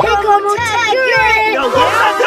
Hey, Gumbo, tag, you're it! Yeah,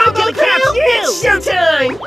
I'm gonna catch you! It's showtime!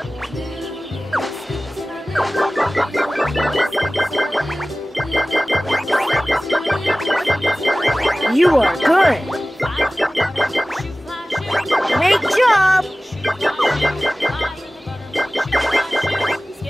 You are good. Great job.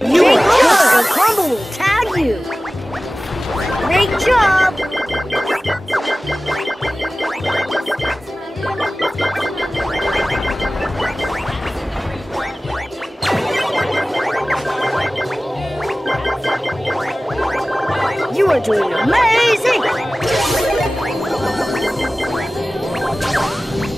You Great are job.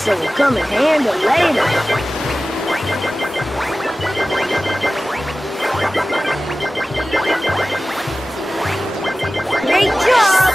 Pizza will come in handy later. Great job!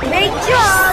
Great job!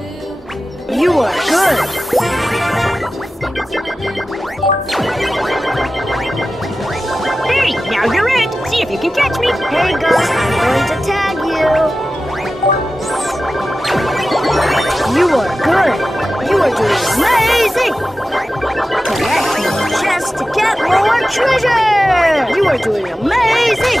Treasure! You are doing amazing!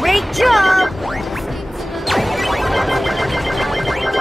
Great job!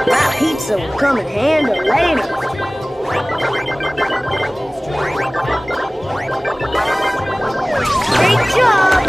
That pizza will come in handy later. Great job!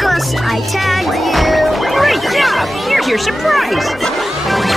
Gus, I tagged you! Great job! Here's your surprise!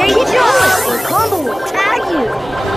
Great job! Combo will tag you!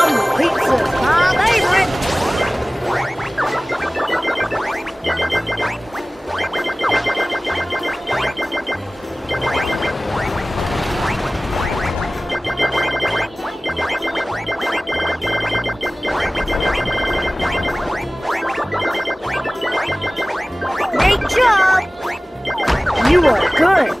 You are good!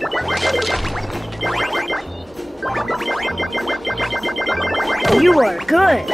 You are good!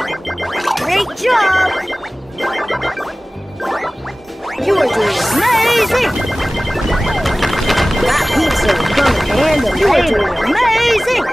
Great job! You are doing amazing! That pizza will come in handy You are doing amazing!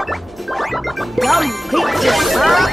Yum pizza!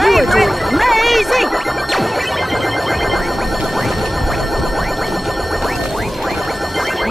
You are doing amazing!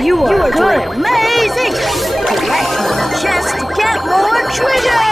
You are, you are doing amazing! Collect more chests to get more treasure!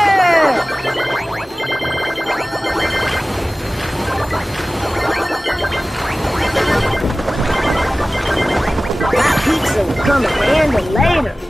That pizza will come in handy later.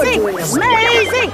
amazing! Amazing!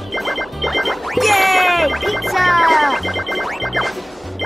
Yay! Pizza!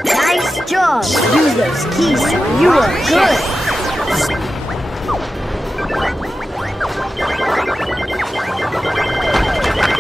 Nice job! Use those keys. You are good!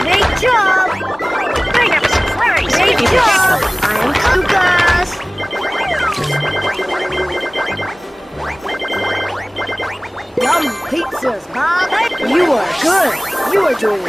Great job! Great job! I'm Lucas! Yum pizzas, Bob! You are good! You are doing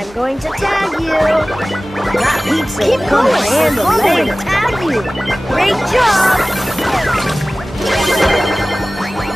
I'm going to tag you. That pizza Keep going and later. Tag you. Great job.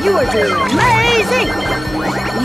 You are doing amazing.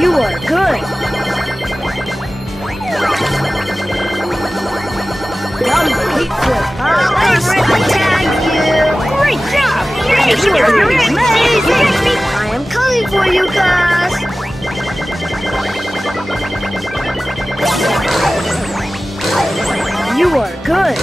You are good. Yum pizza. Ah, I tag you. Great job. You are doing You're in. See if you catch me. amazing. I am coming for you, Gus. You are good.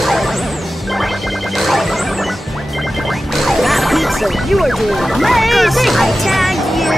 That pizza, you are doing amazing. I tag you.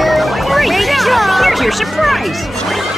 Great, Great job. job. Here's your surprise.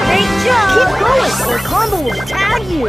Great job. Keep going or Combo will tag you.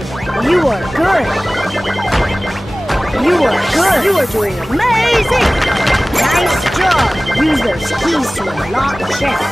You are good. You are good. You are doing amazing. Nice job. Use those keys to unlock chests.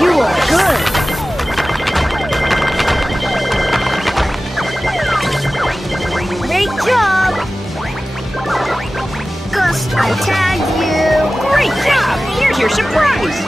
You are good. Great job. Gus, I tagged you. Great job. Here's your surprise.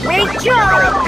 Great job!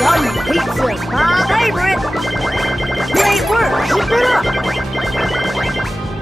Yum pizza's my favorite!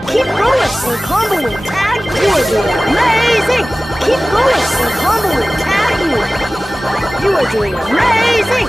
Keep going or Combo will tag you! You are doing amazing! Keep going or Combo will tag you! You are doing amazing!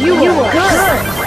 You, are, good. You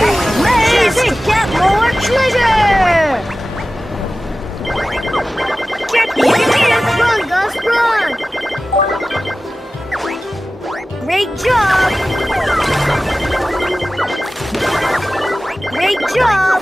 Amazing. Get more treasure. Catch me. Run, Gus, run. Great job. Great job.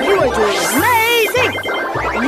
You are doing amazing.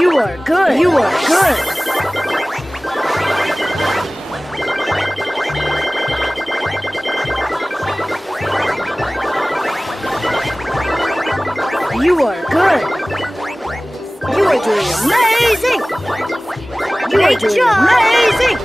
You are good. You are good. You are amazing.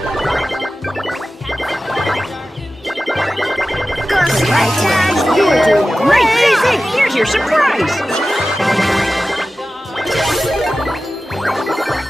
Gus, I you. You are doing Great job. amazing. Here's your surprise.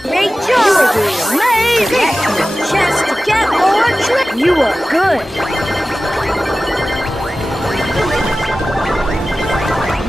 Great job! You are doing amazing! Chance to get more tricks! You are good!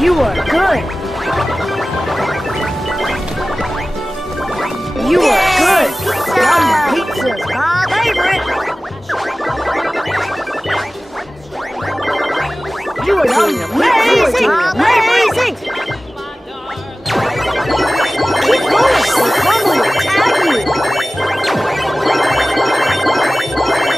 You are good! You are good!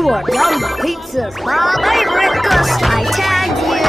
You are yum pizza's my favorite Gus. I tagged you.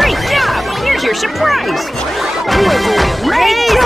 Great job. Here's your surprise. You are doing amazing.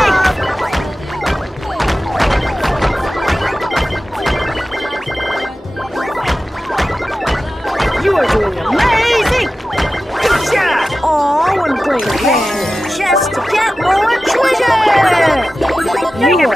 You are doing amazing.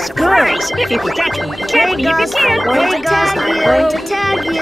A are good. surprise. If you can catch me. Catch me if you Gus, I'm going to tag you. I'm going to tag you.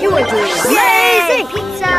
You are doing amazing! Pizza!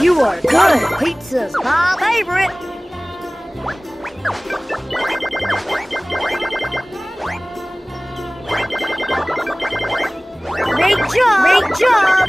You are good! Pizza's my favorite! Great job! Great job!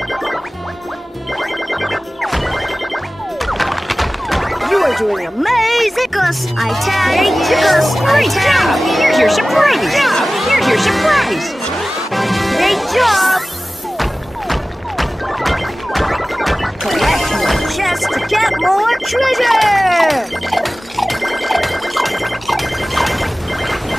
You are doing amazing! Gus, I tag you! Gus, I Great job! tag Here's your surprise! Job! Here's your surprise! Great job! Collect more chests to get more treasure!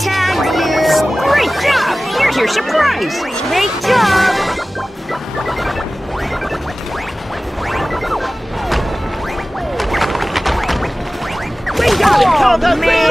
Tagged you! Great job! Here's your surprise! Great job! We gotta call the man.